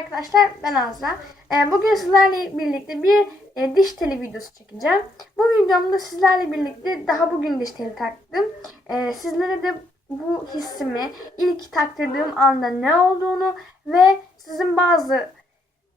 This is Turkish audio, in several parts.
arkadaşlar ben Azra. Ee, bugün sizlerle birlikte bir e, diş teli videosu çekeceğim. Bu videomda sizlerle birlikte daha bugün diş teli taktım. Ee, sizlere de bu hissimi ilk taktırdığım anda ne olduğunu ve sizin bazı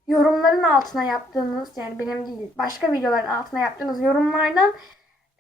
yorumların altına yaptığınız yani benim değil başka videoların altına yaptığınız yorumlardan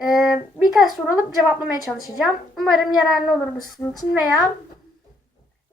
e, birkaç soru alıp cevaplamaya çalışacağım. Umarım yararlı olur bu sizin için veya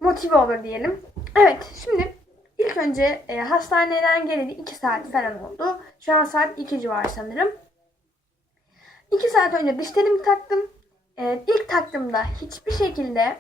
motive olur diyelim. Evet şimdi ilk önce e, hastaneden geleli 2 saat falan oldu. Şu an saat 2 civarı sanırım. 2 saat önce diş telimi taktım. E, ilk taktığımda hiçbir şekilde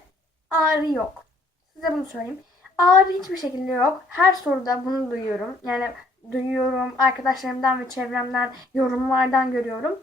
ağrı yok. Size bunu söyleyeyim. Ağrı hiçbir şekilde yok. Her soruda bunu duyuyorum. Yani duyuyorum arkadaşlarımdan ve çevremden yorumlardan görüyorum.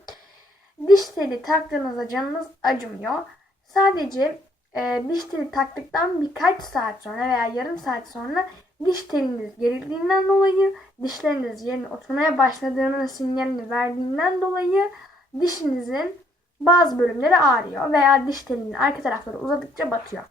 Diş teli taktığınızda canınız acımıyor. Sadece e, diş teli taktıktan birkaç saat sonra veya yarım saat sonra diş teliniz gerildiğinden dolayı dişleriniz yerine oturmaya başladığının sinyalini verdiğinden dolayı dişinizin bazı bölümleri ağrıyor veya diş telinin arka tarafları uzadıkça batıyor.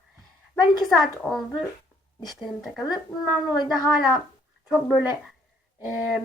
Ben 2 saat oldu diş telim takalı. Bundan dolayı da hala çok böyle e,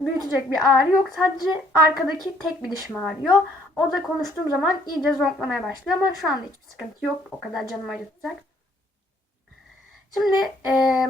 büyütecek bir ağrı yok. Sadece arkadaki tek bir dişim ağrıyor. O da konuştuğum zaman iyice zonklamaya başlıyor ama şu anda hiçbir sıkıntı yok. O kadar canımı acıtacak. Şimdi e,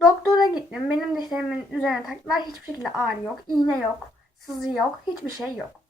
doktora gittim. Benim dişlerimin üzerine taktılar. Hiçbir şekilde ağrı yok. iğne yok. Sızı yok. Hiçbir şey yok.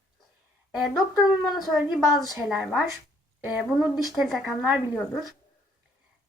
E, doktorumun bana söylediği bazı şeyler var. E, bunu diş teli takanlar biliyordur.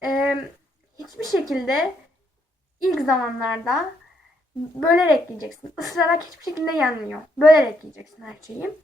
E, hiçbir şekilde ilk zamanlarda bölerek yiyeceksin. Isırarak hiçbir şekilde yenmiyor. Bölerek yiyeceksin her şeyi.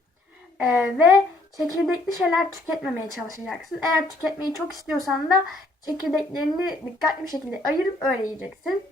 Ee, ve çekirdekli şeyler tüketmemeye çalışacaksın. Eğer tüketmeyi çok istiyorsan da çekirdeklerini dikkatli bir şekilde ayırıp öyle yiyeceksin.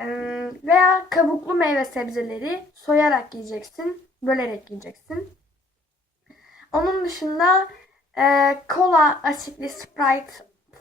Ee, veya kabuklu meyve sebzeleri soyarak yiyeceksin. Bölerek yiyeceksin. Onun dışında e, kola, asitli, sprite,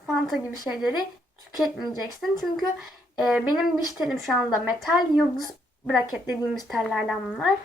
fanta gibi şeyleri tüketmeyeceksin. Çünkü e, benim diş telim şu anda metal yıldız braket dediğimiz tellerden bunlar.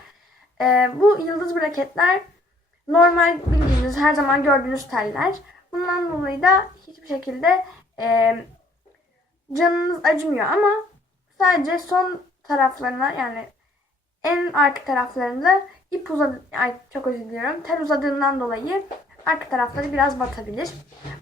E, bu yıldız braketler normal bildiğiniz her zaman gördüğünüz teller. Bundan dolayı da hiçbir şekilde e, canınız acımıyor ama sadece son taraflarına yani en arka taraflarında ip uzadı, ay çok özür diliyorum, tel uzadığından dolayı arka tarafları biraz batabilir.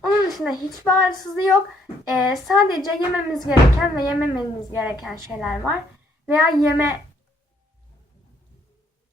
Onun dışında hiçbir ağrısızlığı yok. Ee, sadece yememiz gereken ve yemememiz gereken şeyler var. Veya yeme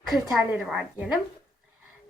kriterleri var diyelim.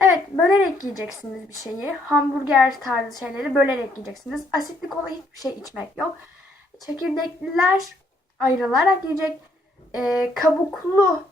Evet bölerek yiyeceksiniz bir şeyi. Hamburger tarzı şeyleri bölerek yiyeceksiniz. Asitli kola hiçbir şey içmek yok. Çekirdekliler ayrılarak yiyecek. Ee, kabuklu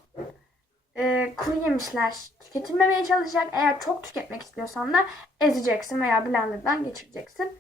e, kuru yemişler tüketilmemeye çalışacak. Eğer çok tüketmek istiyorsan da ezeceksin veya blenderdan geçireceksin.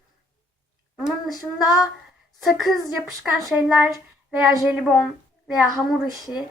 Onun dışında sakız yapışkan şeyler veya jelibon veya hamur işi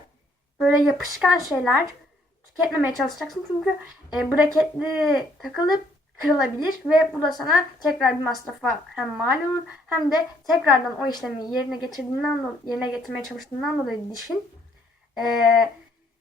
böyle yapışkan şeyler tüketmemeye çalışacaksın. Çünkü e, braketli takılıp kırılabilir ve bu da sana tekrar bir masrafa hem mal olur hem de tekrardan o işlemi yerine getirdiğinden dolayı, yerine getirmeye çalıştığından dolayı dişin eee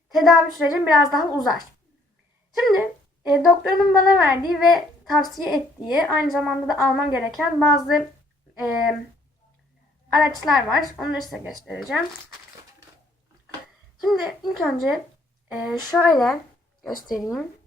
tedavi sürecin biraz daha uzar. Şimdi e, doktorun bana verdiği ve tavsiye ettiği aynı zamanda da almam gereken bazı e, araçlar var. Onları size göstereceğim. Şimdi ilk önce e, şöyle göstereyim.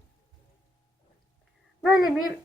Böyle bir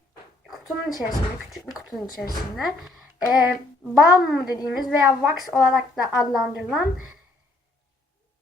kutunun içerisinde, küçük bir kutunun içerisinde e, balm dediğimiz veya wax olarak da adlandırılan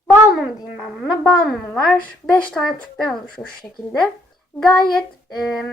Bal mumu diyeyim ben buna. Bal mumu var. 5 tane tüpten oluşuyor şu şekilde. Gayet e,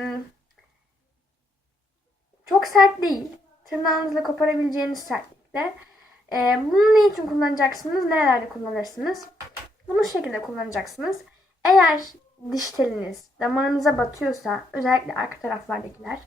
çok sert değil. Tırnağınızla koparabileceğiniz sertlikte. E, bunu ne için kullanacaksınız? Nerelerde kullanırsınız? Bunu şekilde kullanacaksınız. Eğer diş teliniz damarınıza batıyorsa özellikle arka taraflardakiler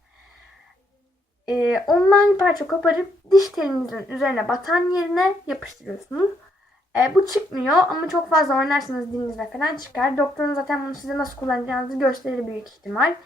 e, ondan bir parça koparıp diş telinizin üzerine batan yerine yapıştırıyorsunuz. E, bu çıkmıyor ama çok fazla oynarsanız dilinizde falan çıkar. Doktorun zaten bunu size nasıl kullanacağınızı gösterir büyük ihtimal.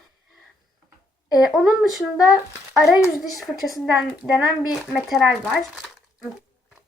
E, onun dışında arayüz diş fırçası den, denen bir materyal var.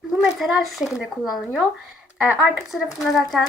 Bu materyal şu şekilde kullanılıyor. E, arka tarafında zaten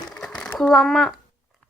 kullanma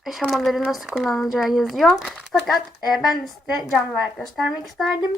aşamaları nasıl kullanılacağı yazıyor. Fakat e, ben de size canlı olarak göstermek isterdim.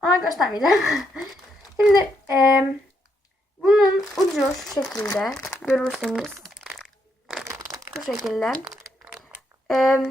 Ama göstermeyeceğim. Şimdi e, Bunun ucu şu şekilde görürseniz bu şekilde Ee,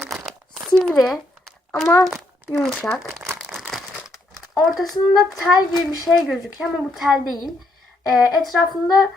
sivri ama yumuşak. Ortasında tel gibi bir şey gözüküyor ama bu tel değil. Ee, etrafında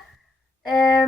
ee,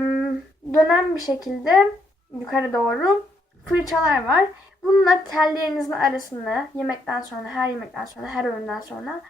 dönen bir şekilde yukarı doğru fırçalar var. Bununla tellerinizin arasını yemekten sonra, her yemekten sonra, her öğünden sonra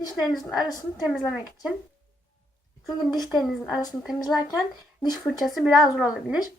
dişlerinizin arasını temizlemek için. Çünkü diş telinizin arasını temizlerken diş fırçası biraz zor olabilir.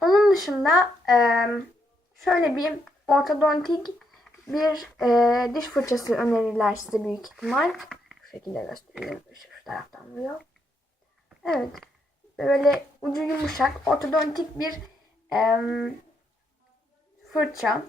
Onun dışında e, şöyle bir ortodontik bir e, diş fırçası önerirler size büyük ihtimal. Şu şekilde göstereyim. Şu, şu taraftan vuruyor. Evet. Böyle ucu yumuşak ortodontik bir e, fırça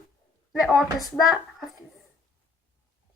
ve ortası da hafif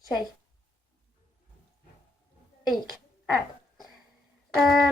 şey eğik. Evet. Ee,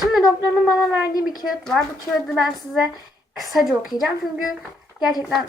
şimdi doktorun bana verdiği bir kağıt var. Bu kağıdı ben size kısaca okuyacağım. Çünkü gerçekten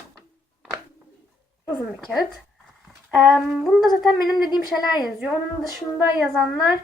uzun bir kağıt. Ee, bunda zaten benim dediğim şeyler yazıyor. Onun dışında yazanlar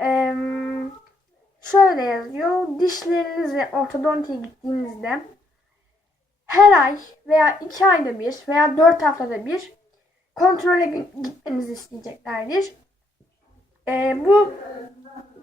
ee, şöyle yazıyor. Dişlerinizi ortodontiye gittiğinizde her ay veya iki ayda bir veya dört haftada bir kontrole gitmenizi isteyeceklerdir. Ee, bu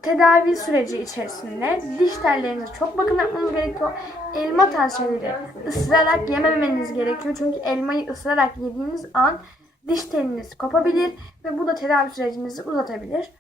tedavi süreci içerisinde diş tellerinize çok bakım yapmanız gerekiyor. Elma tarzı şeyleri ısırarak yememeniz gerekiyor. Çünkü elmayı ısırarak yediğiniz an diş teliniz kopabilir ve bu da tedavi sürecinizi uzatabilir.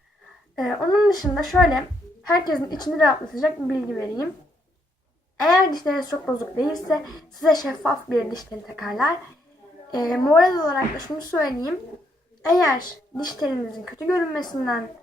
Ee, onun dışında şöyle herkesin içini rahatlatacak bir bilgi vereyim. Eğer dişleriniz çok bozuk değilse size şeffaf bir diş teli takarlar. E, moral olarak da şunu söyleyeyim. Eğer diş telinizin kötü görünmesinden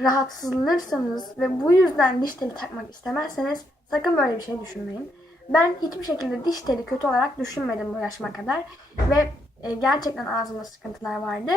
rahatsızlanırsanız ve bu yüzden diş teli takmak istemezseniz sakın böyle bir şey düşünmeyin. Ben hiçbir şekilde diş teli kötü olarak düşünmedim bu yaşıma kadar ve e, gerçekten ağzımda sıkıntılar vardı.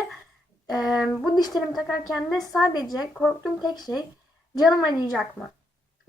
E, bu diş telimi takarken de sadece korktuğum tek şey canım acıyacak mı?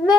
Ve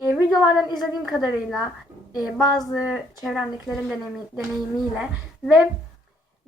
e, videolardan izlediğim kadarıyla e, bazı çevremdekilerin deneyimi, deneyimiyle ve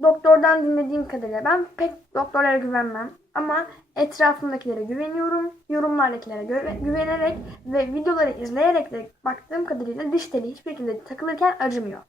doktordan dinlediğim kadarıyla ben pek doktorlara güvenmem ama etrafımdakilere güveniyorum. Yorumlardakilere gü- güvenerek ve videoları izleyerek de baktığım kadarıyla diş teli hiçbir şekilde takılırken acımıyor.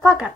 Fakat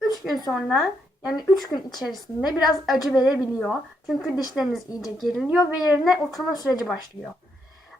3 gün sonra yani 3 gün içerisinde biraz acı verebiliyor. Çünkü dişleriniz iyice geriliyor ve yerine oturma süreci başlıyor.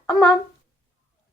Ama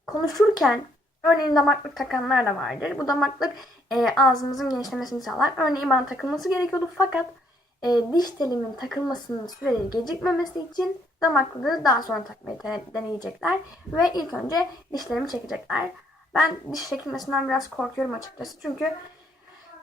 konuşurken örneğin damaklık takanlar da vardır. Bu damaklık e, ağzımızın genişlemesini sağlar. Örneğin bana takılması gerekiyordu fakat e, diş telimin takılmasının süreleri gecikmemesi için damaklığı daha sonra takmayı deneyecekler. Ve ilk önce dişlerimi çekecekler. Ben diş çekilmesinden biraz korkuyorum açıkçası. Çünkü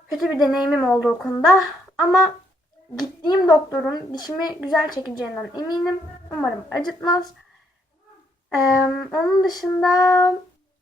kötü bir deneyimim oldu o konuda. Ama gittiğim doktorun dişimi güzel çekeceğinden eminim. Umarım acıtmaz. Ee, onun dışında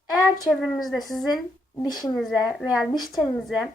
eğer çevrenizde sizin dişinize veya diş telinize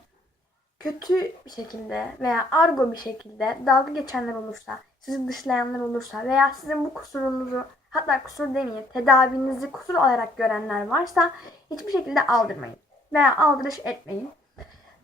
kötü bir şekilde veya argo bir şekilde dalga geçenler olursa, sizi dışlayanlar olursa veya sizin bu kusurunuzu hatta kusur demeyeyim tedavinizi kusur olarak görenler varsa hiçbir şekilde aldırmayın veya aldırış etmeyin.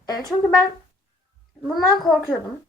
E, çünkü ben bundan korkuyordum.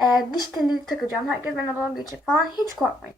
E, diş teli takacağım, herkes bana dalga geçecek falan hiç korkmayın.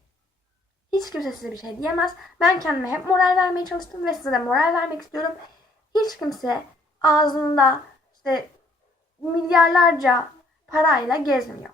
Hiç kimse size bir şey diyemez. Ben kendime hep moral vermeye çalıştım ve size de moral vermek istiyorum. Hiç kimse ağzında işte milyarlarca parayla gezmiyor.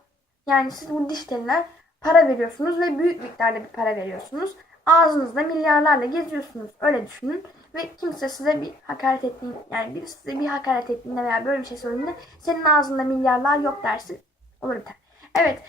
Yani siz bu diş teline para veriyorsunuz ve büyük miktarda bir para veriyorsunuz. Ağzınızda milyarlarla geziyorsunuz. Öyle düşünün. Ve kimse size bir hakaret ettiğinde yani biri size bir hakaret ettiğinde veya böyle bir şey söylediğinde senin ağzında milyarlar yok dersin. Olur biter. Evet.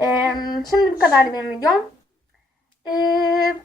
Ee, şimdi bu kadardı benim videom. Ee,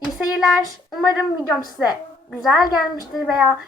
iyi seyirler. Umarım videom size güzel gelmiştir veya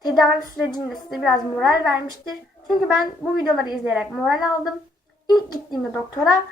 tedavi sürecinde size biraz moral vermiştir. Çünkü ben bu videoları izleyerek moral aldım. İlk gittiğimde doktora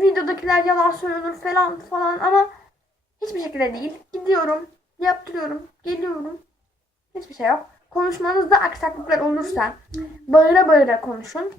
videodakiler yalan söylüyor falan falan ama hiçbir şekilde değil. Gidiyorum, yaptırıyorum, geliyorum. Hiçbir şey yok. Konuşmanızda aksaklıklar olursa bağıra bağıra konuşun.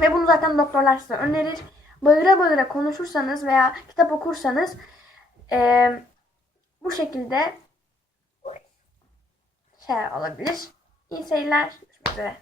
Ve bunu zaten doktorlar size önerir. Bağıra bağıra konuşursanız veya kitap okursanız e, bu şekilde şey olabilir. İyi seyirler. Görüşmek üzere.